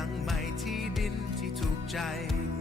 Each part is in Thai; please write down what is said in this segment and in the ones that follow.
ลังใหม่ที่ดินที่ถูกใจ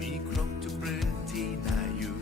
มีครบทุกเรื่องที่น่าอยู่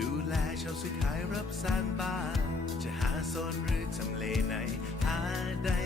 ดูแลชาวซื้อขายรับสร้างบ้าน จะหาโซนหรือทำเลไหน หาได้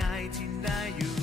ง่ายๆที่น่าอยู่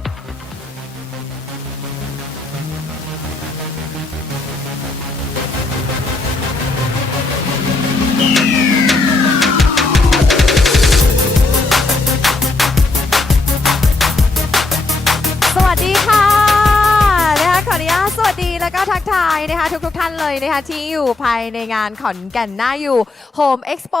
นะคะที่อยู่ภายในงานขอนแก่นหน้าอยู่ Home Expo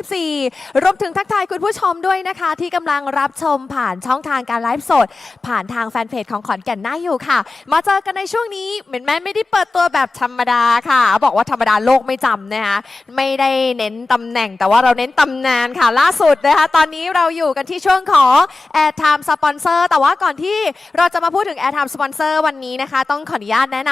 2024 รวมถึงทักทายคุณผู้ชมด้วยนะคะ ที่กำลังรับชมผ่านช่องทางการไลฟ์สด ผ่านทางแฟนเพจของขอนแก่นหน้าอยู่ค่ะ มาเจอกันในช่วงนี้เหมือนแม่ไม่ได้เปิดตัวแบบธรรมดาค่ะ บอกว่าธรรมดาโลกไม่จำนะคะไม่ได้เน้นตำแหน่ง แต่ว่าเราเน้นตำนานค่ะล่าสุดนะคะตอนนี้เราอยู่กันที่ช่วงของ Airtime Sponsor แต่ว่าก่อนที่เราจะมาพูดถึง Airtime Sponsor วันนี้นะคะ ต้องขออนุญาตแนะน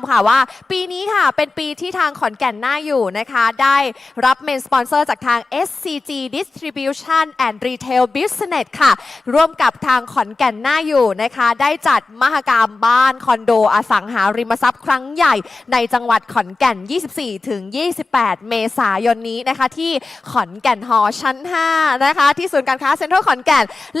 ำค่ะว่า ปีนี้ค่ะเป็นปีที่ทางขอนแก่นหน้าอยู่นะคะ ได้รับเมนสปอนเซอร์จากทาง SCG Distribution and Retail Business ค่ะ ร่วมกับทางขอนแก่นหน้าอยู่นะคะ ได้จัดมหกรรมบ้านคอนโดอสังหาริมทรัพย์ครั้งใหญ่ ในจังหวัดขอนแก่น 24 ถึง 28 เมษายนนี้นะคะ ที่ขอนแก่นฮอชั้น 5 นะคะ ที่ศูนย์การค้าเซ็นทรัลขอนแก่น แล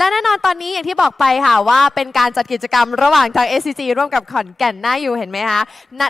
ะแน่นอนตอนนี้อย่างที่บอกไปค่ะว่าเป็นการจัดกิจกรรมระหว่างทาง SCG ร่วมกับขอนแก่นหน้าอยู่เห็นไหมคะ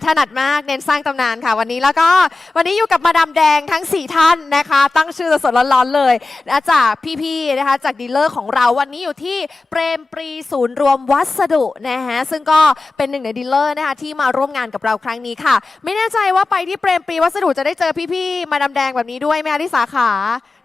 ถนัดมากเน้นสร้างตำนานค่ะวันนี้แล้วก็วันนี้อยู่กับมาดามแดงทั้ง 4 ท่านนะคะ ตั้งชื่อสดๆร้อนๆเลยนะจากพี่ๆนะคะจากดีลเลอร์ของเราวันนี้อยู่ที่เปรมปรีศูนย์รวมวัสดุนะฮะซึ่งก็เป็นหนึ่งในดีลเลอร์นะคะที่มาร่วมงานกับเราครั้งนี้ค่ะ ไม่แน่ใจว่าไปที่เปรมปรีวัสดุจะได้เจอพี่ๆมาดามแดงแบบนี้ด้วยไหมคะที่สาขา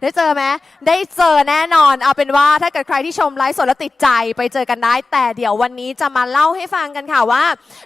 ได้เจอไหมได้เจอแน่นอน เอาเป็นว่าถ้าเกิดใครที่ชมไลฟ์สดแล้วติดใจไปเจอกันได้ แต่เดี๋ยววันนี้จะมาเล่าให้ฟังกันค่ะว่า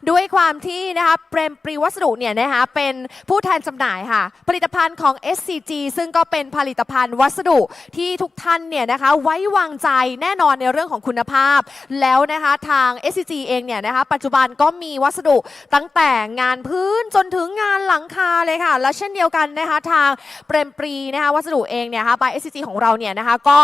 ด้วยความที่นะคะเปรมปรีวัสดุเนี่ยนะคะเป็นผู้แทนจำหน่ายค่ะ ผลิตภัณฑ์ของ SCG ซึ่งก็เป็นผลิตภัณฑ์วัสดุที่ทุกท่านเนี่ยนะคะไว้วางใจแน่นอนในเรื่องของคุณภาพ แล้วนะคะทาง SCG เองเนี่ยนะคะปัจจุบันก็มีวัสดุตั้งแต่งานพื้นจนถึงงานหลังคาเลยค่ะ และเช่นเดียวกันนะคะทางเปรมปรีนะคะวัสดุเองเนี่ยนะคะ by SCG ของเราเนี่ยนะคะ ก็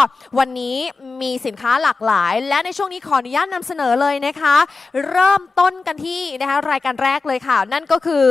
วันนี้มีสินค้าหลากหลาย และในช่วงนี้ขออนุญาตนำเสนอเลยนะคะ เริ่มต้นกันที่นะคะรายการแรกเลยค่ะ นั่นก็คือ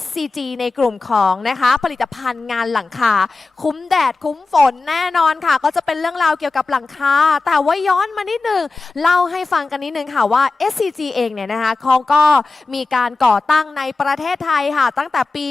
SCG ในกลุ่มของนะคะผลิตภัณฑ์งานหลังคา คุ้มแดดคุ้มฝนแน่นอนค่ะ ก็จะเป็นเรื่องราวเกี่ยวกับหลังคา แต่ว่าย้อนมานิดนึงเล่าให้ฟังกันนิดนึงค่ะว่า SCG เองเนี่ยนะคะเขาก็มีการก่อตั้งในประเทศไทยค่ะ ตั้งแต่ปี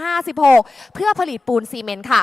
2456 เพื่อผลิตปูนซีเมนต์ค่ะ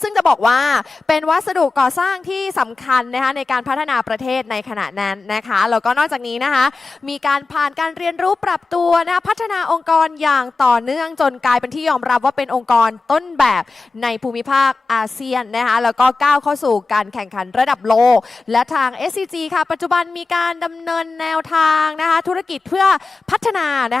ซึ่งจะบอกว่าเป็นวัสดุก่อสร้างที่สำคัญนะคะในการพัฒนาประเทศในขณะนั้นนะคะแล้วก็นอกจากนี้นะคะ มีการผ่านการเรียนรู้ปรับตัวนะคะพัฒนาองค์กรอย่างต่อเนื่องจนกลายเป็นที่ยอมรับว่าเป็นองค์กรต้นแบบในภูมิภาคอาเซียนนะคะแล้วก็ก้าวเข้าสู่การแข่งขันระดับโลก และทาง SCG ค่ะ ปัจจุบันมีการดำเนินแนวทางนะคะธุรกิจเพื่อพัฒนานะ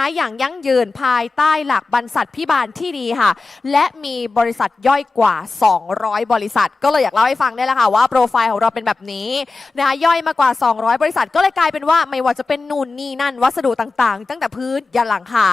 คะอย่างยั่งยืนภายใต้หลักบรรษัทพิบาลที่ดีค่ะและมีบริษัทย่อยกว่า 2 200 บริษัท ก็เลยอยากเล่าให้ฟังได้แหละค่ะว่าโปรไฟล์ของเราเป็นแบบนี้นะคะย่อยมากว่า 200 บริษัท ก็เลยกลายเป็นว่าไม่ว่าจะเป็นนู่นนี่นั่น วัสดุต่างๆ ตั้งแต่พื้นยันหลังคา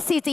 SCG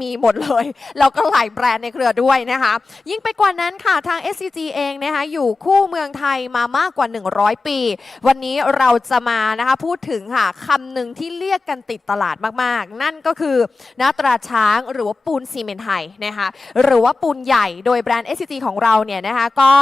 มีหมดเลยแล้วก็หลายแบรนด์ในเครือด้วยนะคะยิ่งไปกว่านั้นค่ะทาง SCG เองนะคะอยู่คู่เมืองไทยมามากกว่า 100 ปี วันนี้เราจะมานะคะพูดถึงค่ะคำหนึ่งที่เรียกกันติดตลาดมากๆ นั่นก็คือนะตราช้างหรือว่าปูนซีเมนต์ไทยนะคะหรือว่าปูนใหญ่โดยแบรนด์ SCG ของเราเนี่ยนะคะก็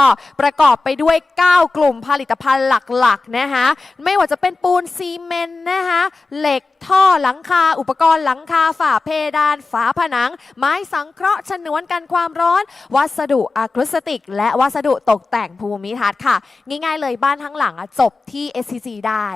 ประกอบไปด้วย 9 กลุ่มผลิตภัณฑ์หลักๆนะคะไม่ว่าจะเป็นปูนซีเมนต์นะคะเหล็ก ท่อหลังคา อุปกรณ์หลังคาฝาเพดาน ฝาผนัง ไม้สังเคราะห์ฉนวนกันความร้อน วัสดุอะคริสติก และวัสดุตกแต่งภูมิทัศน์ค่ะ ง่ายๆเลยบ้านทั้งหลังอะจบที่ SCG ได้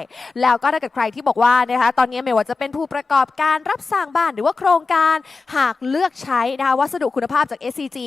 แล้วก็ถ้าเกิดใครที่บอกว่านะคะตอนนี้ไม่ว่าจะเป็นผู้ประกอบการรับสร้างบ้านหรือว่าโครงการหากเลือกใช้นะคะวัสดุคุณภาพจาก SCG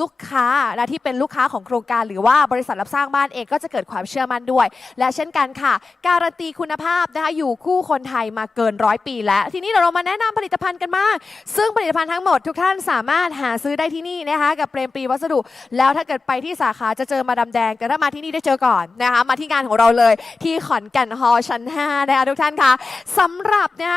ลูกค้านะที่เป็นลูกค้าของโครงการหรือว่าบริษัทรับสร้างบ้านเองก็จะเกิดความเชื่อมั่นด้วย และเช่นกันค่ะ การันตีคุณภาพนะคะอยู่คู่คนไทยมาเกินร้อยปีแล้ว ทีนี้เรามาแนะนำผลิตภัณฑ์กันมาก ซึ่งผลิตภัณฑ์ทั้งหมดทุกท่านสามารถหาซื้อได้ที่นี่นะคะกับเปรมปรีวัสดุ แล้วถ้าเกิดไปที่สาขาจะเจอมาดามแดง แต่ถ้ามาที่นี่ได้เจอก่อนนะคะมาที่งานของเราเลยที่ขอนแก่นฮอลล์ชั้น5นะคะทุกท่านคะสำหรับนะค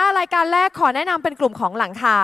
ะรายการแรกขอแนะนำเป็นกลุ่มของหลังคา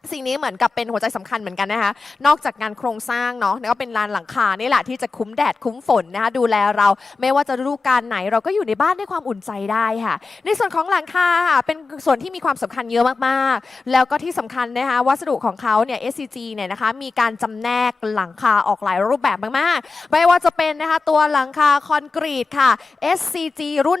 สิ่งนี้เหมือนกับเป็นหัวใจสำคัญเหมือนกันนะคะ นอกจากงานโครงสร้างเนาะแล้วก็เป็นลานหลังคานี่แหละที่จะคุ้มแดดคุ้มฝนนะคะดูแลเราไม่ว่าจะฤดูกาลไหนเราก็อยู่ในบ้านด้วยความอุ่นใจได้ค่ะ ในส่วนของหลังคาค่ะเป็นส่วนที่มีความสำคัญเยอะมากๆ แล้วก็ที่สำคัญนะคะวัสดุของเขาเนี่ย SCG เนี่ยนะคะมีการจำแนกหลังคาออกหลายรูปแบบมากๆ ไม่ว่าจะเป็นนะคะตัวหลังคาคอนกรีตค่ะ SCG รุ่น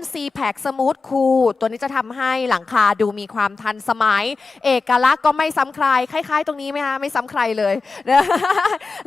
C Pack Smooth Cool ตัวนี้จะทำให้หลังคาดูมีความทันสมัย เอกลักษณ์ก็ไม่ซ้ำใครคล้าย ๆ ตรงนี้ไหมคะไม่ซ้ำใครเลยนะ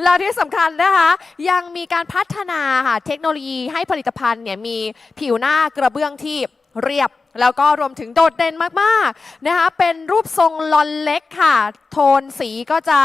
แล้วที่สำคัญนะคะ ยังมีการพัฒนาค่ะเทคโนโลยีให้ผลิตภัณฑ์เนี่ยมีผิวหน้ากระเบื้องที่เรียบแล้วก็รวมถึงโดดเด่นมาก ๆ นะคะ เป็นรูปทรงลอนเล็กค่ะ โทนสีก็จะ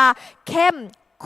เข้ม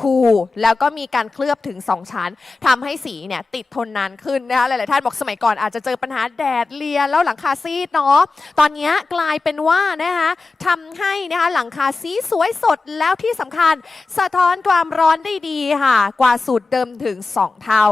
คูลแล้วก็มีการเคลือบถึง 2 ชั้นทำให้สีเนี่ยติดทนนานขึ้นนะคะหลาย ๆ ท่านบอกสมัยก่อนอาจจะเจอปัญหาแดดเลียแล้วหลังคาซีดเนาะตอนนี้กลายเป็นว่านะคะทำให้นะคะหลังคาสีสวยสดแล้วที่สำคัญ สะท้อนความร้อนได้ดีค่ะ กว่าสูตรเดิมถึง 2 เท่า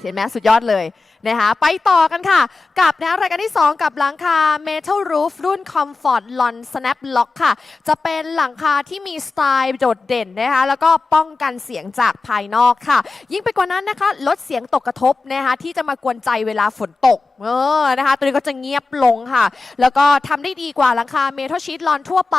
เห็นไหมสุดยอดเลย นะคะไปต่อกันค่ะ กับนะรายการที่ 2 กับหลังคา Metal Roof รุ่น Comfort Lon Snap Lock ค่ะ จะเป็นหลังคาที่มีสไตล์โดดเด่นนะคะแล้วก็ป้องกันเสียงจากภายนอกค่ะ ยิ่งไปกว่านั้นนะคะ ลดเสียงตกกระทบนะคะที่จะมากวนใจเวลาฝนตกเออนะคะตัวนี้ก็จะเงียบลงค่ะ แล้วก็ทำได้ดีกว่าหลังคา Metal Sheet Lon ทั่วไป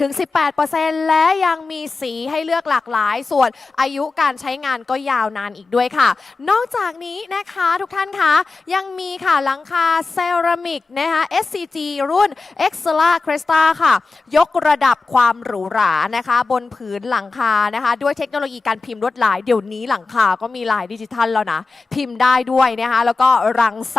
ถึง 18%และยังมีสีให้เลือกหลากหลาย ส่วนอายุการใช้งานก็ยาวนานอีกด้วยค่ะ นอกจากนี้นะคะทุกท่านค่ะยังมีค่ะหลังคาเซรามิกนะคะ SCG รุ่น e x c e l a Cresta ค่ะ ยกระดับความหรูหรานะคะ บนผืนหลังคานะคะ ด้วยเทคโนโลยีการพิมพ์ลวดลาย เดี๋ยวนี้หลังคาก็มีลายดิจิทัลแล้วนะ พิมพ์ได้ด้วยนะคะแล้วก็รังส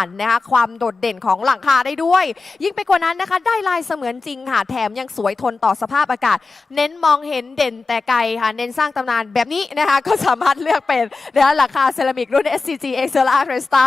รรค์นะคะความโดดเด่นของหลังคาได้ด้วย ยิ่งไปกว่านั้นนะคะ ได้ลายเสมือนจริงค่ะ แถมยังสวยทนต่อสภาพอากาศ เน้นมองเห็นเด่นแต่ไกลค่ะ เน้นสร้างตำนานแบบนี้นะคะก็สามารถเลือกเป็นนะคะหลังคาเซรามิกรุ่น SCG e x c e l a Cresta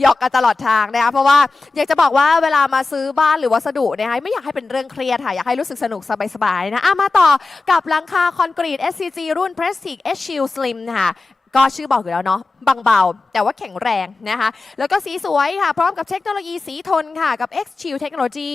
หยอกกันตลอดทางนะคะเพราะว่าอยากจะบอกว่าเวลามาซื้อบ้านหรือวัสดุนะคะไม่อยากให้เป็นเรื่องเครียดค่ะ อยากให้รู้สึกสนุกสบายๆนะอะมาต่อกับหลังคาคอนกรีต SCG รุ่น Prestige H Shield Slim ค่ะก็ชื่อบอกอยู่แล้วเนาะบางเบา แต่ว่าแข็งแรงนะคะ แล้วก็สีสวยค่ะ พร้อมกับเทคโนโลยีสีทนค่ะ กับ X Shield Technology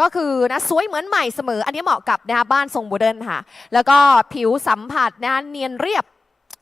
ก็คือนะสวยเหมือนใหม่เสมอ อันนี้เหมาะกับนะคะบ้านทรงโมเดิร์นค่ะ แล้วก็ผิวสัมผัสนะเนียนเรียบ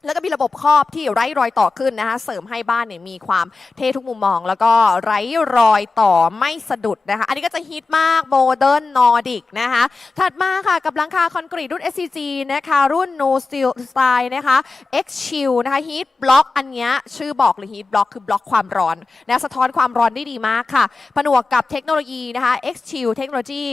แล้วก็มีระบบครอบที่ไร้รอยต่อขึ้นนะคะเสริมให้บ้านเนี่ยมีความเท่ทุกมุมมอง แล้วก็ไร้รอยต่อไม่สะดุดนะคะอันนี้ก็จะฮิตมากโมเดิร์นนอร์ดิกนะคะถัดมาค่ะกับหลังคาคอนกรีตรุ่น SCG นะคะรุ่น No Steel Style นะคะ X Shield นะคะ Heat Block อันนี้ชื่อบอกเลย Heat Block คือบล็อกความร้อนนะสะท้อนความร้อนได้ดีมากค่ะ ผนวกกับเทคโนโลยีนะคะ X Shield Technology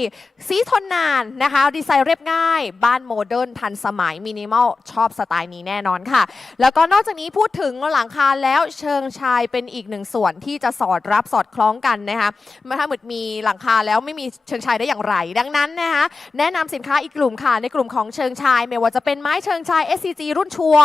สีทนนานนะคะดีไซน์เรียบง่าย บ้านโมเดิร์นทันสมัยมินิมอลชอบสไตล์นี้แน่นอนค่ะแล้วก็นอกจากนี้พูดถึงหลังคาแล้วเชิงชายเป็นอีกหนึ่งส่วนที่จะสอดรับสอดคล้องกันนะคะเมื่อถ้าหมดมีหลังคาแล้วไม่มีเชิงชายได้อย่างไร ดังนั้นนะคะแนะนำสินค้าอีกกลุ่มค่ะในกลุ่มของเชิงชาย ไม่ว่าจะเป็นไม้เชิงชาย SCG รุ่นชัว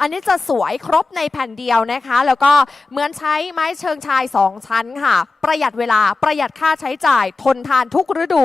อันนี้จะสวยครบในแผ่นเดียวนะคะ แล้วก็เหมือนใช้ไม้เชิงชาย 2 ชั้นค่ะ ประหยัดเวลาประหยัดค่าใช้จ่าย ทนทานทุกฤดู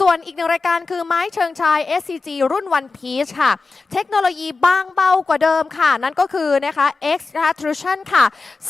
ส่วนอีกหนึ่งรายการคือไม้เชิงชาย SCG รุ่น One Piece ค่ะ เทคโนโลยีบางเบากว่าเดิมค่ะนั่นก็คือนะคะ X นะคะ Trusion ค่ะ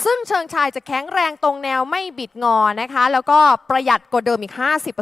ซึ่งเชิงชายจะแข็งแรงตรงแนวไม่บิดงอนะคะ แล้วก็ประหยัดกว่าเดิมอีก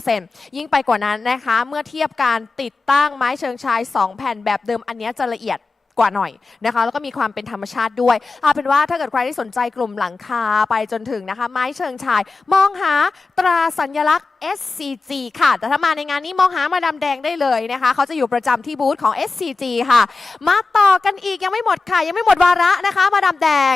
50%ยิ่งไปกว่านั้นนะคะ เมื่อเทียบการติดตั้งไม้เชิงชาย 2 แผ่นแบบเดิมอันเนี้ยจะละเอียด กว่าหน่อยนะคะ แล้วก็มีความเป็นธรรมชาติด้วยเอาเป็นว่าถ้าเกิดใครที่สนใจกลุ่มหลังคาไปจนถึงนะคะ ไม้เชิงชาย มองหาตราสัญลักษณ์ SCG ค่ะ แต่ถ้ามาในงานนี้มองหามาดามแดงได้เลยนะคะ เขาจะอยู่ประจำที่บูธของ SCG ค่ะ มาต่อกันอีกยังไม่หมดค่ะ ยังไม่หมดวาระนะคะ มาดามแดง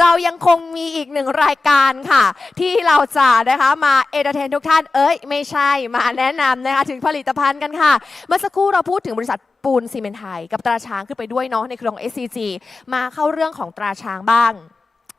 เรายังคงมีอีกหนึ่งรายการค่ะ ที่เราจะนะคะมาเอเ r อร์เทนทุกท่านเอ้ย ไม่ใช่มาแนะนำนะคะถึงผลิตภัณฑ์กันค่ะ เมื่อสักครู่เราพูดถึงบริษัท ปูนซีเมนไทย กับตราช้างขึ้นไปด้วยเนาะในเครือของ SCG มาเข้าเรื่องของตราช้างบ้าง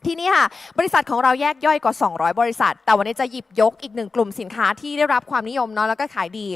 ทีนี้ค่ะ บริษัทของเราแยกย่อยกว่า 200 บริษัท แต่วันนี้จะหยิบยกอีกหนึ่งกลุ่มสินค้าที่ได้รับความนิยมเนาะแล้วก็ขายดี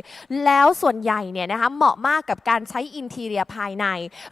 แล้วส่วนใหญ่เนี่ยนะคะเหมาะมากกับการใช้อินทีเรียภายใน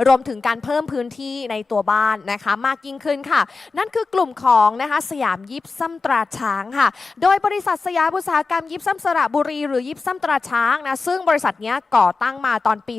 รวมถึงการเพิ่มพื้นที่ในตัวบ้านนะคะ มากยิ่งขึ้นค่ะ นั่นคือกลุ่มของนะคะสยามยิปซัมตราช้างค่ะ โดยบริษัทสยามอุตสาหกรรมยิปซัมสระบุรีหรือยิปซัมตราช้างนะซึ่งบริษัทเนี้ยก่อตั้งมาตอนปี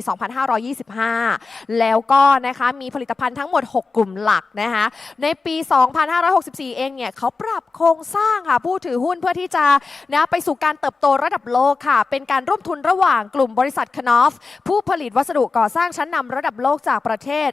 2525 แล้วก็นะคะมีผลิตภัณฑ์ทั้งหมด 6 กลุ่มหลักนะคะในปี 2 2564 เองเนี่ยเขาปรับโครงสร้างค่ะผู้ถือหุ้นเพื่อที่จะนะไปสู่การเติบโตระดับโลกค่ะ เป็นการร่วมทุนระหว่างกลุ่มบริษัทคนอฟ ผู้ผลิตวัสดุก่อสร้างชั้นนำระดับโลกจากประเทศ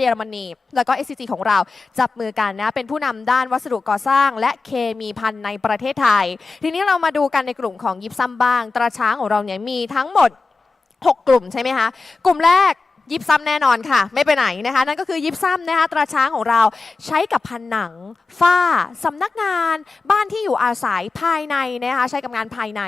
เยอรมนี แล้วก็ SCG ของเราจับมือกันนะ เป็นผู้นำด้านวัสดุก่อสร้าง และเคมีพันในประเทศไทย ทีนี้เรามาดูกันในกลุ่มของยิปซัมบ้าง ตราช้างของเราเนี่ยมีทั้งหมด 6 กลุ่มใช่ไหมคะ กลุ่มแรก ยิบซ้ำแน่นอนค่ะ ไม่ไปไหนนะคะ นั่นก็คือยิบซ้ำนะคะตราช้างของเราใช้กับผนัง ฝ้าสำนักงาน บ้านที่อยู่อาศัยภายในนะคะใช้กับงานภายใน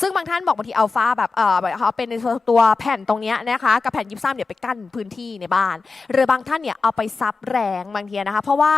ซึ่งบางท่านบอกบางทีเอาฝ้าแบบเออเขาเป็นตัวแผ่นตรงนี้นะคะกับแผ่นยิบซ้ำเนี่ยไปกั้นพื้นที่ในบ้าน หรือบางท่านเนี่ยเอาไปซับแรงบางทีนะคะ เพราะว่า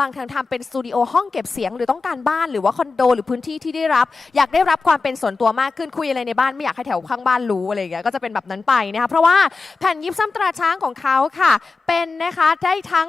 บางท่านทำเป็นสตูดิโอห้องเก็บเสียงหรือต้องการบ้านหรือว่าคอนโดหรือพื้นที่ที่ได้รับ อยากได้รับความเป็นส่วนตัวมากขึ้นคุยอะไรในบ้านไม่อยากให้แถวข้างบ้านรู้อะไรอย่างเงี้ยก็จะเป็นแบบนั้นไปนะคะเพราะว่าแผ่นยิบซ้ำตราช้างของเขาค่ะ เป็นนะคะได้ทั้ง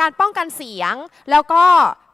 การป้องกันเสียง แล้วก็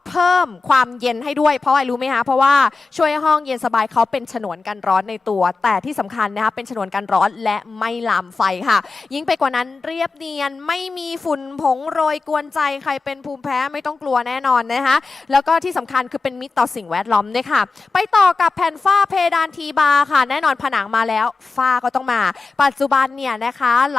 เพิ่มความเย็นให้ด้วยเพราะอะไรรู้ไหมคะเพราะว่าช่วยให้ห้องเย็นสบายเขาเป็นฉนวนกันร้อนในตัว แต่ที่สำคัญนะคะเป็นฉนวนกันร้อนและไม่ลามไฟค่ะ ยิ่งไปกว่านั้นเรียบเนียนไม่มีฝุ่นผงโรยกวนใจใครเป็นภูมิแพ้ไม่ต้องกลัวแน่นอนนะคะแล้วก็ที่สำคัญคือเป็นมิตรต่อสิ่งแวดล้อมด้วยค่ะ ไปต่อกับแผ่นฝ้าเพดานทีบาร์ค่ะ แน่นอนผนังมาแล้วฝ้าก็ต้องมา ปัจจุบันเนี่ยนะคะห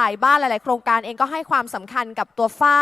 ลายๆ บ้านหลาย ๆ โครงการเองก็ให้ความสำคัญกับตัวฝ้า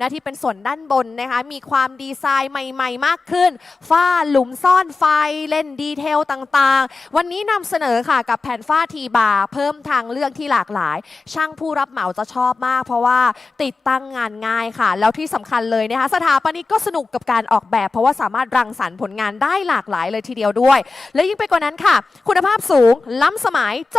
นะที่เป็นส่วนด้านบนนะคะมีความดีไซน์ใหม่ ๆ มากขึ้น ฝ้าหลุมซ่อนไฟเล่นดีเทลต่างๆ วันนี้นำเสนอค่ะกับแผ่นฝ้าทีบาร์เพิ่มทางเลือกที่หลากหลาย ช่างผู้รับเหมาจะชอบมาก เพราะว่าติดตั้งงานง่ายค่ะ แล้วที่สำคัญเลยนะคะสถาปนิกก็สนุกกับการออกแบบ เพราะว่าสามารถรังสรรค์ผลงานได้หลากหลายเลยทีเดียวด้วย และยิ่งไปกว่านั้นค่ะ คุณภาพสูง ล้ำสมัยจ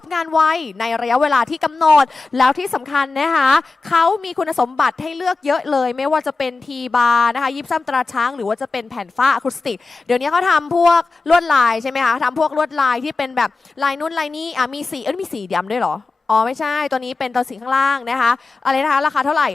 บงานไวในระยะเวลาที่กำหนด แล้วที่สำคัญนะคะเขามีคุณสมบัติให้เลือกเยอะเลย ไม่ว่าจะเป็นทีบาร์นะคะยิบซ้ำตราชางหรือว่าจะเป็นแผ่นฝ้าอะคูสติก เดี๋ยวนี้เขาทำพวกลวดลายใช่ไหมคะทำพวกลวดลายที่เป็นแบบลายนู้นลายนี้อะมีสีเอ้ยมีสีดำด้วยเหรออ๋อไม่ใช่ ตัวนี้เป็นตัวสีข้างล่างนะคะอะไรนะคะ ราคาเท่าไหร่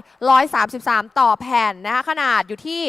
133 ต่อแผ่นนะคะ ขนาดอยู่ที่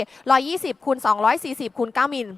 120คูณ240คูณ9มิล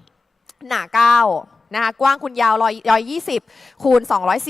หนา9 นะคะกว้างคูณยาว120 คูณ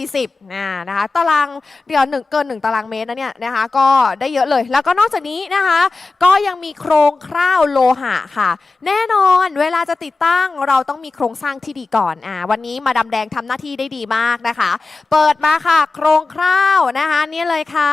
240นะนะคะตารางเดียวหนึ่งเกิน 1 ตารางเมตรนะเนี่ยนะคะก็ได้เยอะเลย แล้วก็นอกจากนี้นะคะก็ยังมีโครงคร่าวโลหะค่ะ แน่นอนเวลาจะติดตั้งเราต้องมีโครงสร้างที่ดีก่อนอ่าวันนี้มาดาแดงทำหน้าที่ได้ดีมากนะคะ เปิดมาค่ะ โครงคร่าวนะคะนี่เลยค่ะ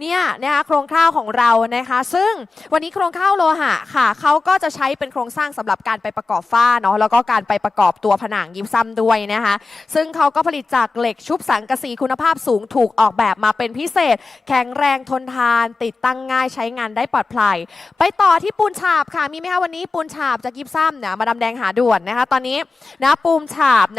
เนี่ยนะคะโครงคร่าวของเรานะคะ ซึ่งวันนี้โครงคร่าวโลหะค่ะเขาก็จะใช้เป็นโครงสร้างสำหรับการไปประกอบฝ้าเนาะแล้วก็การไปประกอบตัวผนังยิปซัมด้วยนะคะ ซึ่งเขาก็ผลิตจากเหล็กชุบสังกะสีคุณภาพสูงถูกออกแบบมาเป็นพิเศษ แข็งแรงทนทาน ติดตั้งง่ายใช้งานได้ปลอดภัย ไปต่อที่ปูนฉาบค่ะมีไหมคะวันนี้ปูนฉาบจากยิปซัมเนี่ยมาดามแดงหาด่วนนะคะ ตอนนี้นะปูนฉาบ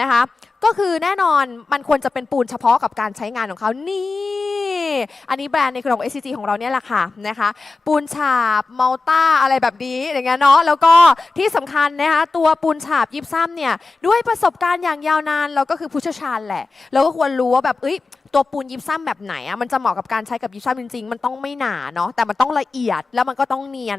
นะคะ ก็คือแน่นอนมันควรจะเป็นปูนเฉพาะกับการใช้งานของเขานี่ อันนี้แบรนด์ในเครือของ SCG ของเราเนี่ยแหละค่ะนะคะ ปูนฉาบมัลต้าอะไรแบบนี้อย่างเงี้ยเนาะแล้วก็ที่สำคัญนะคะตัวปูนฉาบยิบซ้ำเนี่ยด้วยประสบการณ์อย่างยาวนานเราก็คือผู้เชี่ยวชาญแหละเราก็ควรรู้ว่าแบบเอ้ย ตัวปูนยิปซัมแบบไหนอะมันจะเหมาะกับการใช้กับยิปซัมจริงๆ มันต้องไม่หนาเนาะแต่มันต้องละเอียดแล้วมันก็ต้องเนียน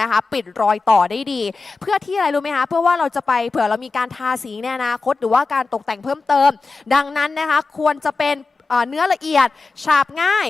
นะคะ ปิดรอยต่อได้ดี เพื่อที่อะไรรู้ไหมคะเพื่อว่าเราจะไปเผื่อเรามีการทาสีในอนาคตหรือว่าการตกแต่งเพิ่มเติม ดังนั้นนะคะ ควรจะเป็นเอ่อเนื้อละเอียดฉาบง่าย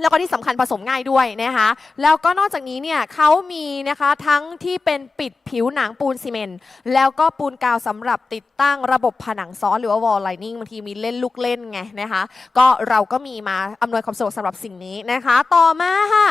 แล้วก็ที่สำคัญผสมง่ายด้วยนะคะแล้วก็นอกจากนี้เนี่ยเขามีนะคะทั้งที่เป็นปิดผิวหนังปูนซีเมนต์แล้วก็ปูนกาวสำหรับติดตั้งระบบผนังซ้อนหรือว่าวอลไลนิ่งบางทีมีเล่นลูกเล่นไงนะคะก็เราก็มีมาอำนวยความสะดวกสำหรับสิ่งนี้นะคะ ต่อมาค่ะ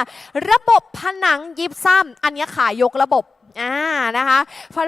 ระบบผนังยิบซ้ำอันนี้ขายยกระบบ อ่านะคะ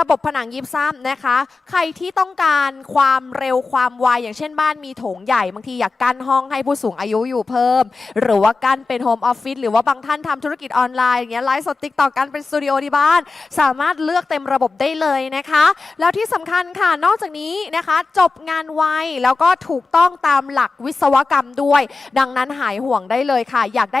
ระบบผนังยิบซ้ำนะคะ ใครที่ต้องการความเร็วความไวอย่างเช่นบ้านมีโถงใหญ่บางทีอยากกั้นห้องให้ผู้สูงอายุอยู่เพิ่ม หรือว่ากั้นเป็นโฮมออฟฟิศหรือว่าบางท่านทำธุรกิจออนไลน์อย่างเงี้ยไลฟ์สดติ๊กต่อกันเป็นสตูดิโอที่บ้าน สามารถเลือกเต็มระบบได้เลยนะคะ แล้วที่สำคัญค่ะนอกจากนี้นะคะ จบงานไวแล้วก็ถูกต้องตามหลักวิศวกรรมด้วย ดังนั้นหายห่วงได้เลยค่ะ อยากได้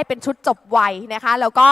เป็นชุดจบไวนะคะ แล้วก็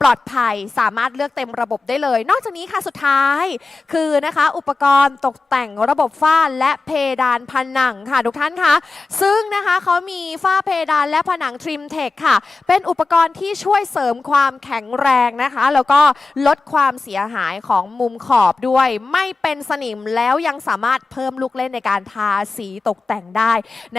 ปลอดภัยสามารถเลือกเต็มระบบได้เลยนอกจากนี้ค่ะสุดท้าย คือนะคะ อุปกรณ์ตกแต่งระบบฝ้าและเพดานผนังค่ะทุกท่านคะซึ่งนะคะเขามีฝ้าเพดานและผนังทริมเทคค่ะ เป็นอุปกรณ์ที่ช่วยเสริมความแข็งแรงนะคะ แล้วก็ลดความเสียหายของมุมขอบด้วย ไม่เป็นสนิมแล้วยังสามารถเพิ่มลูกเล่นในการทาสีตกแต่งได้น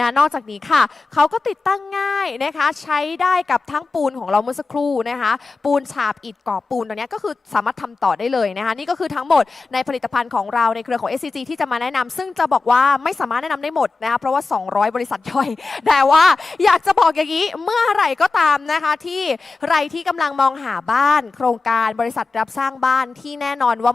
ะนอกจากนี้ค่ะเขาก็ติดตั้งง่ายนะคะใช้ได้กับทั้งปูนของเราเมื่อสักครู่นะคะ ปูนฉาบอิฐก่อปูนตัวนี้ก็คือสามารถทำต่อได้เลยนะคะนี่ก็คือทั้งหมดในผลิตภัณฑ์ของเราในเครือของ SCG ที่จะมาแนะนำซึ่งจะบอกว่าไม่สามารถแนะนำได้หมดนะคะเพราะว่า 200 บริษัทย่อย แต่ว่าอยากจะบอกอย่างนี้เมื่อไหร่ก็ตามนะคะที่ใครที่กำลังมองหาบ้าน โครงการบริษัทรับสร้างบ้านที่แน่นอนว่า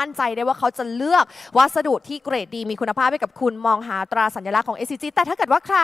มั่นใจได้ว่าเขาจะเลือกวัสดุที่เกรดดีมีคุณภาพให้กับคุณมองหาตราสัญลักษณ์ของ SCG แต่ถ้าเกิดว่าใคร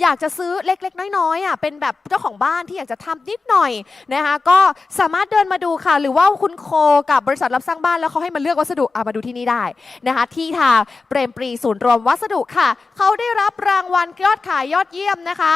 อยากจะซื้อเล็ก ๆ น้อยๆอะเป็นแบบเจ้าของบ้านที่อยากจะทำนิดหน่อยนะคะก็สามารถเดินมาดูค่ะ หรือว่าคุณโคกับบริษัทรับสร้างบ้านแล้วเขาให้มาเลือกวัสดุอามาดูที่นี่ได้นะคะ ที่ทางเปรมปรีศูนย์รวมวัสดุค่ะ เขาได้รับรางวัลยอดขายยอดเยี่ยมนะคะ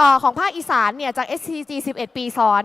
ออของภาคอีสานเนี่ยจาก SCG 11 ปีซ้อน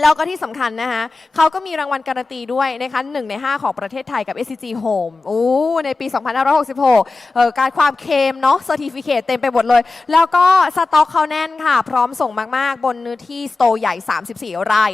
แล้วก็ที่สำคัญนะคะเขาก็มีรางวัลการันตีด้วยนะคะหนึ่งใน 5 ของประเทศไทยกับ SCG Home โอ้ในปี 2566เอ่อการความเค็มเนาะ c e r t i f i c a t e เต็มไปหมดเลย แล้วก็สต็อกเขาแน่นค่ะ พร้อมส่งมาก ๆ บนเนื้อที่สโตร์ใหญ่ 34 ไร่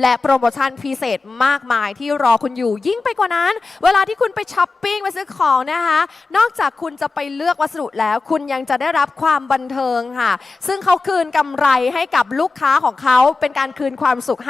และโปรโมชั่นพิเศษมากมายที่รอคุณอยู่ยิ่งไปกว่านั้น เวลาที่คุณไปช้อปปิ้งไปซื้อของนะคะนอกจากคุณจะไปเลือกวัสดุแล้ว คุณยังจะได้รับความบันเทิงค่ะ ซึ่งเขาคืนกำไรให้กับลูกค้าของเขาเป็นการคืนความสุขให้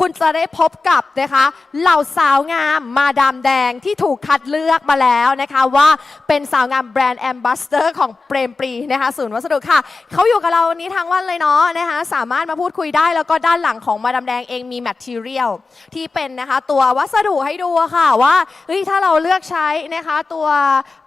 คุณจะได้พบกับนะคะเหล่าสาวงามมาดามแดงที่ถูกคัดเลือกมาแล้วนะคะว่าเป็นสาวงามแบรนด์แอมบ s สเตอร์ของเปรมปรีนะคะศูนย์วัสดุค่ะ เขาอยู่กับเราวันนี้ทั้งวันเลยเนาะนะคะสามารถมาพูดคุยได้แล้วก็ด้านหลังของมาดามแดงเองมีแมทเทียลที่เป็นนะคะตัววัสดุให้ดูค่ะว่าเฮ้ยถ้าเราเลือกใช้นะคะตัว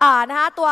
อ่านะคะตัว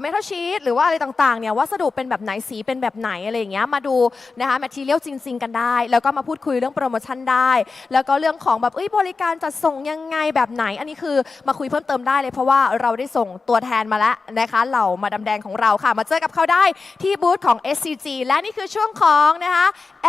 เมทัลชีตหรือว่าอะไรต่างๆเนี่ยวัสดุเป็นแบบไหนสีเป็นแบบไหนอะไรอย่างเงี้ยมาดูนะคะแมทเทียลจริง ๆ กันได้ แล้วก็มาพูดคุยเรื่องโปรโมชั่นได้ แล้วก็เรื่องของแบบเอ้ยบริการจัดส่งยังไงแบบไหน อันนี้คือมาคุยเพิ่มเติมได้เลยเพราะว่าเราได้ส่งตัวแทนมาแล้วนะคะเหล่ามาดาแดงของเราค่ะ มาเจอกับเขาได้ที่บูธของ SCG และนี่คือช่วงของนะคะ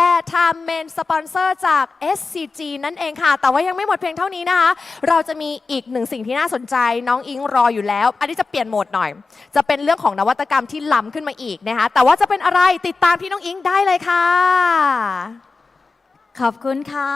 Airtime Main Sponsor จาก SCG นั่นเองค่ะ แต่ว่ายังไม่หมดเพียงเท่านี้นะคะ เราจะมีอีกหนึ่งสิ่งที่น่าสนใจน้องอิงรออยู่แล้ว อันนี้จะเปลี่ยนโหมดหน่อย จะเป็นเรื่องของนวัตกรรมที่ล้ำขึ้นมาอีกนะคะ แต่ว่าจะเป็นอะไรติดตามพี่น้องอิงได้เลยค่ะ ขอบคุณค่ะ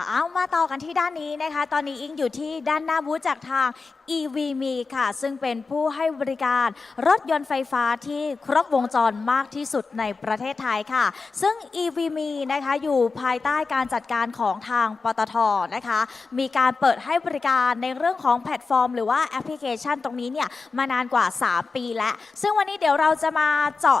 เอามาต่อกันที่ด้านนี้นะคะ ตอนนี้อิงอยู่ที่ด้านหน้าบูธจากทาง EVM ค่ะ ซึ่งเป็นผู้ให้บริการรถยนต์ไฟฟ้าที่ครบวงจรมากที่สุดในประเทศไทยค่ะ ซึ่ง EVM นะคะอยู่ภายใต้การจัดการของทางปตทนะคะ มีการเปิดให้บริการในเรื่องของแพลตฟอร์ม หรือว่าแอปพลิเคชันตรงนี้เนี่ยมานานกว่า 3 ปีแล้ว ซึ่งวันนี้เดี๋ยวเราจะมาเจาะ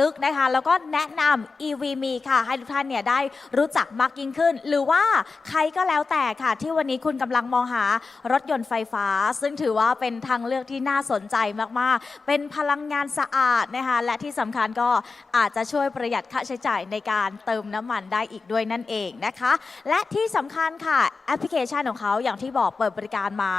ลึกนะคะ แล้วก็แนะนำ EVM ค่ะ ให้ทุกท่านเนี่ยได้รู้จักมากยิ่งขึ้น หรือว่าใครก็แล้วแต่ค่ะ ที่วันนี้คุณกำลังมองหารถยนต์ไฟฟ้า ซึ่งถือว่าเป็นทางเลือกที่น่าสนใจมากๆ เป็นพลังงานสะอาดนะคะและที่สำคัญก็อาจจะช่วยประหยัดค่าใช้จ่ายในการเติมน้ำมันได้อีกด้วยนั่นเองนะคะ และที่สำคัญค่ะแอปพลิเคชันของเขาอย่างที่บอกเปิดบริการมา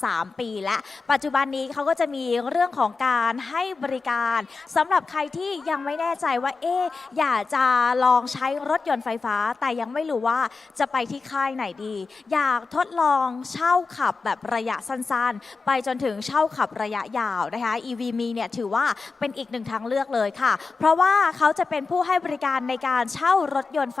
3 ปี และปัจจุบันนี้เขาก็จะมีเรื่องของการให้บริการสำหรับใครที่ยังไม่แน่ใจว่าเอ๊อยากจะลองใช้รถยนต์ไฟฟ้า แต่ยังไม่รู้ว่าจะไปที่ค่ายไหนดี อยากทดลองเช่าขับแบบระยะสั้นๆ ไปจนถึงเช่าขับระยะยาวนะคะ EVM เนี่ยถือว่าเป็นอีกหนึ่งทางเลือกเลยค่ะ เพราะว่าเขาจะเป็นผู้ให้บริการในการเช่ารถยนต์ไฟ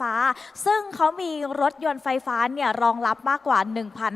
ฟ้า ซึ่งเขามีรถยนต์ไฟฟ้าเนี่ยรองรับมากกว่า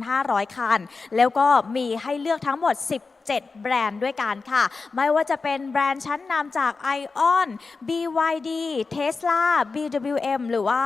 1,500 คัน แล้วก็มีให้เลือกทั้งหมด 10 7 แบรนด์ด้วยกันค่ะ ไม่ว่าจะเป็นแบรนด์ชั้นนำจาก ION BYD Tesla BWM หรือว่า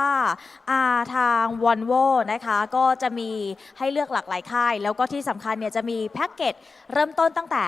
อ่าทาง Volvo นะคะก็จะมีให้เลือกหลากหลายค่าย แล้วก็ที่สำคัญเนี่ยจะมีแพ็กเกจเริ่มต้นตั้งแต่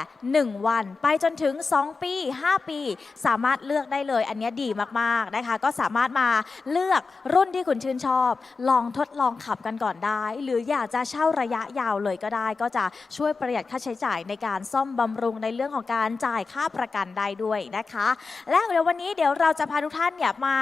1 วัน ไปจนถึง 2 ปี 5 ปี สามารถเลือกได้เลย อันนี้ดีมากๆนะคะ ก็สามารถมาเลือกรุ่นที่คุณชื่นชอบ ลองทดลองขับกันก่อนได้ หรืออยากจะเช่าระยะยาวเลยก็ได้ ก็จะช่วยประหยัดค่าใช้จ่ายในการซ่อมบำรุงในเรื่องของการจ่ายค่าประกันได้ด้วยนะคะ และเดี๋ยววันนี้เดี๋ยวเราจะพาทุกท่านเนี่ยมา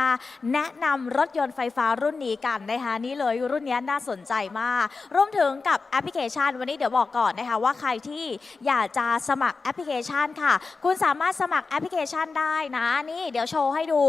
แนะนำรถยนต์ไฟฟ้ารุ่นนี้กันนะคะนี่เลยรุ่นนี้น่าสนใจมาก รวมถึงกับแอปพลิเคชัน วันนี้เดี๋ยวบอกก่อนนะคะว่าใครที่อยากจะสมัครแอปพลิเคชันค่ะ คุณสามารถสมัครแอปพลิเคชันได้นะนี่เดี๋ยวโชว์ให้ดู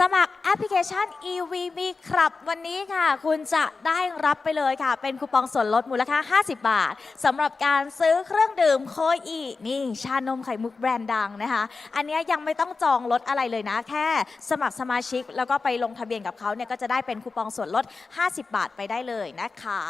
สมัครแอปพลิเคชัน EVB ครับวันนี้ค่ะ คุณจะได้รับไปเลยค่ะ เป็นคูปองส่วนลดมูลค่า 50 บาทสำหรับการซื้อเครื่องดื่มโค้อีนี่ ชานมไข่มุกแบรนด์ดังนะคะ อันนี้ยังไม่ต้องจองลดอะไรเลยนะ แค่สมัครสมาชิก แล้วก็ไปลงทะเบียนกับเขาเนี่ยก็จะได้เป็นคูปองส่วนลด 50 บาทไปได้เลยนะคะ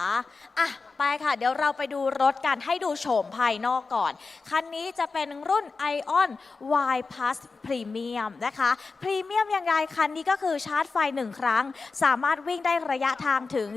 อะไปค่ะ เดี๋ยวเราไปดูรถกันให้ดูโฉมภายนอกก่อน คันนี้จะเป็นรุ่น Ion Y Plus Premium นะคะ พรีเมียมยังไงคันนี้ก็คือชาร์จไฟ 1 ครั้ง สามารถวิ่งได้ระยะทางถึง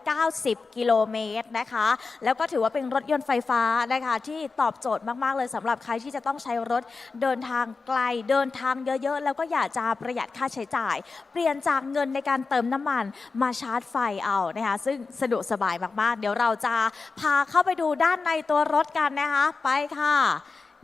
490 กิโลเมตรนะคะ แล้วก็ถือว่าเป็นรถยนต์ไฟฟ้านะคะ ที่ตอบโจทย์มาก ๆ เลยสำหรับใครที่จะต้องใช้รถเดินทางไกลเดินทางเยอะ ๆ แล้วก็อยากจะประหยัดค่าใช้จ่าย เปลี่ยนจากเงินในการเติมน้ำมันมาชาร์จไฟเอานะคะซึ่งสะดวกสบายมากๆเดี๋ยวเราจะพาเข้าไปดูด้านในตัวรถกันนะคะ ไปค่ะ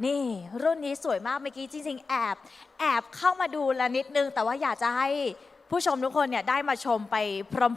นี่รุ่นนี้สวยมากเมื่อกี้จริง ๆ แอบแอบเข้ามาดูแล้วนิดนึง แต่ว่าอยากจะให้ผู้ชมทุกคนเนี่ยได้มาชมไป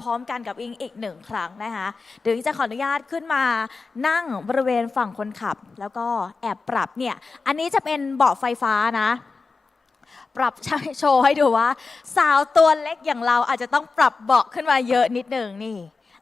พร้อมๆ กันกับอิงอีกหนึ่งครั้งนะคะเดี๋ยวอิงจะขออนุญาตขึ้นมานั่งบริเวณฝั่งคนขับ แล้วก็แอบปรับเนี่ย อันนี้จะเป็นเบาะไฟฟ้านะ ปรับโชว์ให้ดูว่า สาวตัวเล็กอย่างเราอาจจะต้องปรับเบาะขึ้นมาเยอะนิดหนึ่งนี่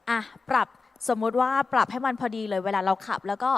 อะปรับ สมมุติว่าปรับให้มันพอดีเลยเวลาเราขับ แล้วก็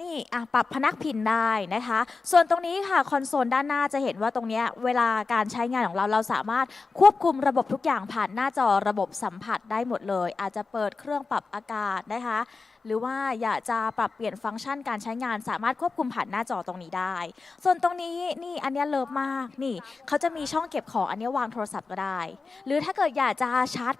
นี่อะปรับพนักพิงได้นะคะ ส่วนตรงนี้ค่ะคอนโซลด้านหน้าจะเห็นว่าตรงนี้เวลาการใช้งานของเราเราสามารถควบคุมระบบทุกอย่างผ่านหน้าจอระบบสัมผัสได้หมดเลย อาจจะเปิดเครื่องปรับอากาศนะคะ หรือว่าอยากจะปรับเปลี่ยนฟังก์ชันการใช้งาน สามารถควบคุมผ่านหน้าจอตรงนี้ได้ ส่วนตรงนี้นี่อันนี้เลิฟมากนี่เขาจะมีช่องเก็บของอันนี้วางโทรศัพท์ก็ได้ หรือถ้าเกิดอยากจะชาร์จ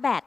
แบต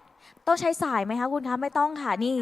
ต้องใช้สายไหมคะคุณคะไม่ต้องค่ะนี่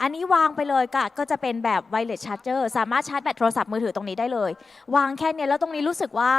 อันนี้วางไปเลยก็ก็จะเป็นแบบไวเลสชาร์จเจอร์สามารถชาร์จแบตโทรศัพท์มือถือตรงนี้ได้เลย วางแค่เนี้ยแล้วตรงนี้รู้สึกว่า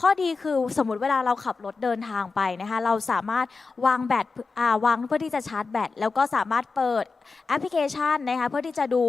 ข้อดีคือสมมติเวลาเราขับรถเดินทางไปนะคะเราสามารถวางแบตอ่าวางเพื่อที่จะชาร์จแบตแล้วก็สามารถเปิดแอปพลิเคชันนะคะเพื่อที่จะดู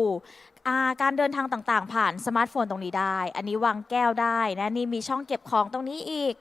การเดินทางต่างๆ ผ่านสมาร์ทโฟนตรงนี้ได้ อันนี้วางแก้วได้นะนี่มีช่องเก็บของตรงนี้อีก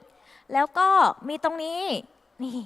แล้วก็มีตรงนี้นี่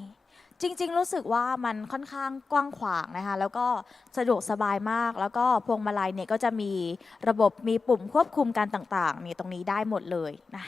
จริง ๆ รู้สึกว่ามันค่อนข้างกว้างขวางนะคะ แล้วก็สะดวกสบายมาก แล้วก็พวงมาลัยเนี่ยก็จะมีระบบมีปุ่มควบคุมการต่างๆนี่ตรงนี้ได้หมดเลยนะ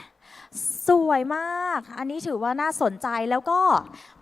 สวยมาก อันนี้ถือว่าน่าสนใจแล้วก็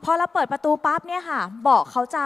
พอเราเปิดประตูปั๊บเนี่ยค่ะเบาะเขาจะ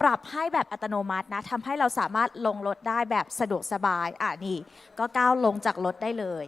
ปรับให้แบบอัตโนมัตินะทำให้เราสามารถลงรถได้แบบสะดวกสบาย อะนี่ ก็ก้าวลงจากรถได้เลย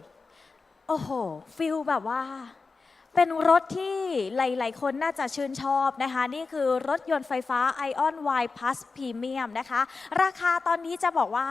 โอ้โหฟิลแบบว่า เป็นรถที่หลาย ๆ คนน่าจะชื่นชอบนะคะ นี่คือรถยนต์ไฟฟ้า Ion Y Plus Premium นะคะ ราคาตอนนี้จะบอกว่า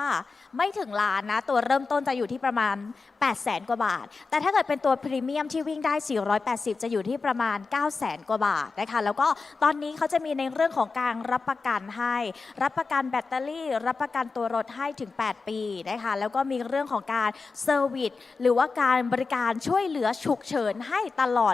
ไม่ถึงล้านนะ ตัวเริ่มต้นจะอยู่ที่ประมาณ 8 0 0แสนกว่าบาท แต่ถ้าเกิดเป็นตัวพรีเมียมที่วิ่งได้ 480 จะอยู่ที่ประมาณ 9 0 0แสนกว่าบาทนะคะ แล้วก็ตอนนี้เขาจะมีในเรื่องของการรับประกันให้ รับประกันแบตเตอรี่ รับประกันตัวรถให้ถึง 8 ปีนะคะ แล้วก็มีเรื่องของการเซอร์วิสหรือว่าการบริการช่วยเหลือฉุกเฉินให้ตลอด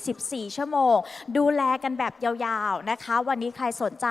24 ชั่วโมง ดูแลกันแบบยาวๆนะคะ วันนี้ใครสนใจ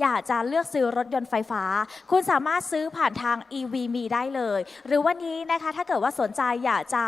อยากจะเลือกซื้อรถยนต์ไฟฟ้า คุณสามารถซื้อผ่านทาง EVM ได้เลย หรือวันนี้นะคะถ้าเกิดว่าสนใจอยากจะ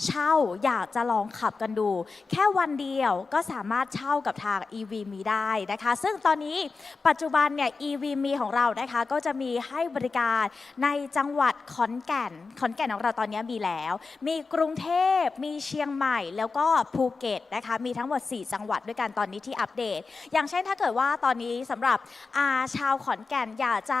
เช่า อยากจะลองขับกันดู แค่วันเดียวก็สามารถเช่ากับทาง EVM ได้นะคะ ซึ่งตอนนี้ปัจจุบันเนี่ย EVM ของเรานะคะก็จะมีให้บริการในจังหวัดขอนแก่น ขอนแก่นของเราตอนนี้มีแล้ว มีกรุงเทพมีเชียงใหม่แล้วก็ภูเก็ตนะคะมีทั้งหมด 4 จังหวัดด้วยกันตอนนี้ที่อัปเดต อย่างเช่นถ้าเกิดว่าตอนนี้สำหรับอาชาวขอนแก่นอยากจะ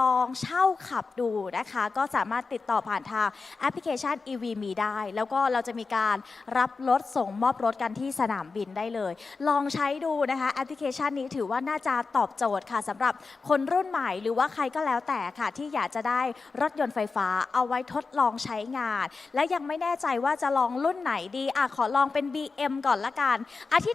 ลองเช่าขับดูนะคะ ก็สามารถติดต่อผ่านทางแอปพลิเคชัน EV มีได้ แล้วก็เราจะมีการรับรถส่งมอบรถกันที่สนามบินได้เลย ลองใช้ดูนะคะแอปพลิเคชันนี้ถือว่าน่าจะตอบโจทย์ค่ะสำหรับคนรุ่นใหม่หรือว่าใครก็แล้วแต่ค่ะ ที่อยากจะได้รถยนต์ไฟฟ้าเอาไว้ทดลองใช้งาน และยังไม่แน่ใจว่าจะลองรุ่นไหนดีอะขอลองเป็น BM ก่อนละกัน อาทิต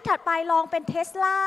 ย์ถัดไปลองเป็นเท s l a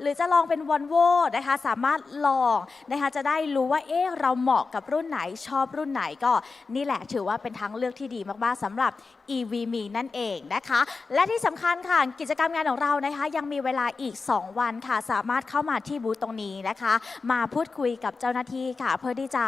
หรือจะลองเป็น v o l v o นะคะสามารถลองนะคะจะได้รู้ว่าเอ๊ะเราเหมาะกับรุ่นไหนชอบรุ่นไหนก็นี่แหละถือว่าเป็นทางเลือกที่ดีมากๆสำหรับ EV m e นั่นเองนะคะ และที่สำคัญค่ะกิจกรรมงานของเรานะคะ ยังมีเวลาอีก 2 วันค่ะ สามารถเข้ามาที่บูธตรงนี้นะคะ มาพูดคุยกับเจ้าหน้าที่ค่ะ เพื่อที่จะ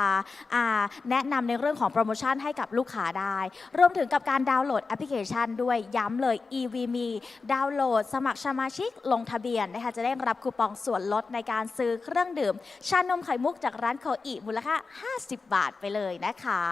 แนะนำในเรื่องของโปรโมชั่นให้กับลูกค้าได้ รวมถึงกับการดาวน์โหลดแอปพลิเคชันด้วยย้ำเลย EV m e ดาวน์โหลดสมัครสมาชิกลงทะเบียนนะคะจะได้รับคูปองส่วนลดในการซื้อเครื่องดื่ม ชานมไข่มุกจากร้านโคอีมูลค่า 50 บาทไปเลยนะคะ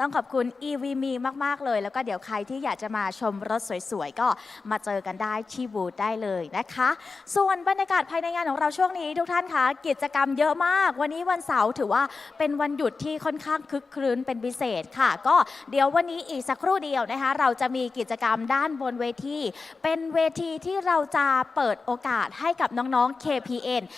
ต้องขอบคุณ EVM มาก ๆ เลย แล้วก็เดี๋ยวใครที่อยากจะมาชมรถสวย ๆ ก็มาเจอกันได้ที่บูธได้เลยนะคะ ส่วนบรรยากาศภายในงานของเราช่วงนี้ทุกท่านคะกิจกรรมเยอะมาก วันนี้วันเสาร์ถือว่าเป็นวันหยุดที่ค่อนข้างคึกครื้นเป็นพิเศษค่ะ ก็เดี๋ยววันนี้อีกสักครู่เดียวนะคะ เราจะมีกิจกรรมด้านบนเวทีเป็นเวทีที่เราจะเปิดโอกาสให้กับน้องๆ KPN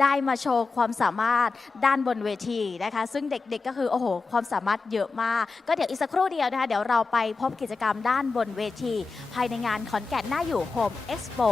ได้มาโชว์ความสามารถด้านบนเวทีนะคะ ซึ่งเด็กๆก็คือโอ้โหความสามารถเยอะมาก ก็เดี๋ยวอีกสักครู่เดียวนะคะ เดี๋ยวเราไปพบกิจกรรมด้านบนเวที ภายในงานขอนแก่นหน้าอยู่ Home Expo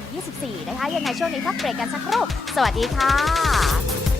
2024 นะคะ ยังไงช่วงนี้พักเบรกกันสักครู่ สวัสดีค่ะ